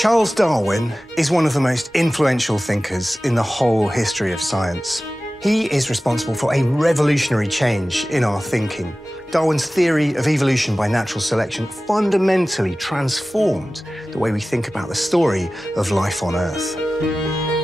Charles Darwin is one of the most influential thinkers in the whole history of science. He is responsible for a revolutionary change in our thinking. Darwin's theory of evolution by natural selection fundamentally transformed the way we think about the story of life on Earth.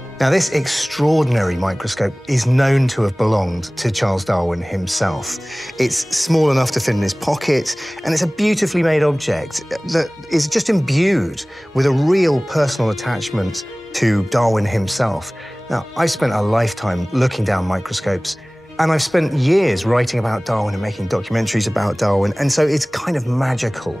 Now, this extraordinary microscope is known to have belonged to Charles Darwin himself. It's small enough to fit in his pocket, and it's a beautifully made object that is just imbued with a real personal attachment to Darwin himself. Now, I've spent a lifetime looking down microscopes and I've spent years writing about Darwin and making documentaries about Darwin. And so it's kind of magical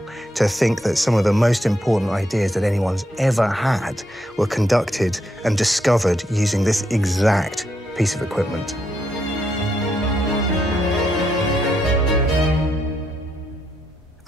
to think that some of the most important ideas that anyone's ever had were conducted and discovered using this exact piece of equipment.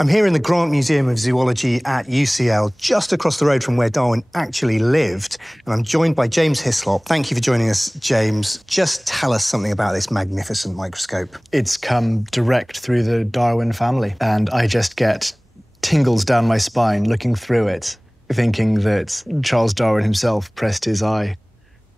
I'm here in the Grant Museum of Zoology at UCL, just across the road from where Darwin actually lived. And I'm joined by James Hyslop. Thank you for joining us, James. Just tell us something about this magnificent microscope. It's come direct through the Darwin family, and I just get tingles down my spine looking through it, thinking that Charles Darwin himself pressed his eye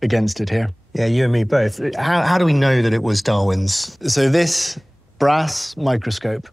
against it here. Yeah, you and me both. How, how do we know that it was Darwin's? So, this brass microscope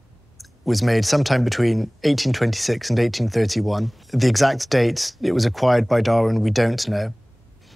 was made sometime between 1826 and 1831. The exact date it was acquired by Darwin, we don't know.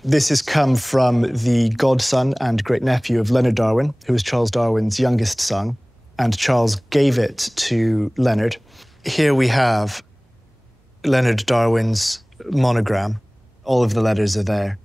This has come from the godson and great nephew of Leonard Darwin, who was Charles Darwin's youngest son, and Charles gave it to Leonard. Here we have Leonard Darwin's monogram. All of the letters are there.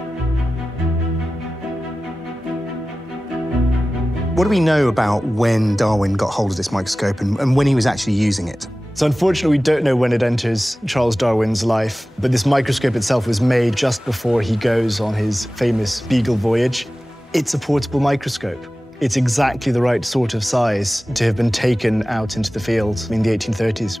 What do we know about when Darwin got hold of this microscope and, and when he was actually using it? So unfortunately, we don't know when it enters Charles Darwin's life, but this microscope itself was made just before he goes on his famous Beagle voyage. It's a portable microscope. It's exactly the right sort of size to have been taken out into the field in the 1830s.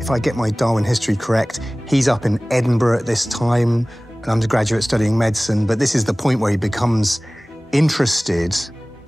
If I get my Darwin history correct, he's up in Edinburgh at this time, an undergraduate studying medicine, but this is the point where he becomes interested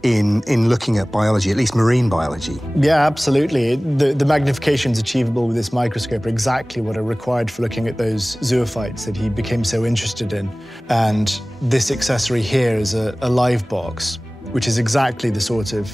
in, in looking at biology, at least marine biology. Yeah, absolutely. The, the magnifications achievable with this microscope are exactly what are required for looking at those zoophytes that he became so interested in. And this accessory here is a, a live box, which is exactly the sort of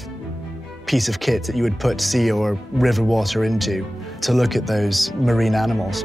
piece of kit that you would put sea or river water into to look at those marine animals.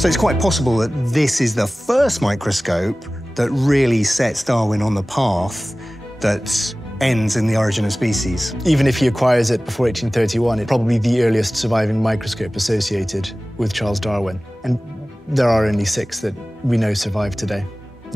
So it's quite possible that this is the first microscope that really sets Darwin on the path that ends in the origin of species. Even if he acquires it before 1831, it's probably the earliest surviving microscope associated with Charles Darwin. And there are only six that we know survive today.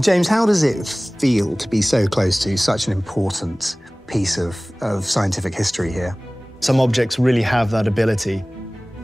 James, how does it feel to be so close to such an important piece of, of scientific history here? Some objects really have that ability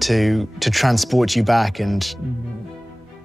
to, to transport you back and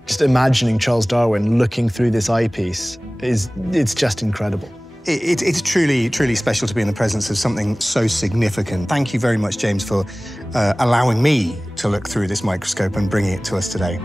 just imagining Charles Darwin looking through this eyepiece is it's just incredible. It, it, it's truly, truly special to be in the presence of something so significant. Thank you very much, James, for uh, allowing me to look through this microscope and bringing it to us today.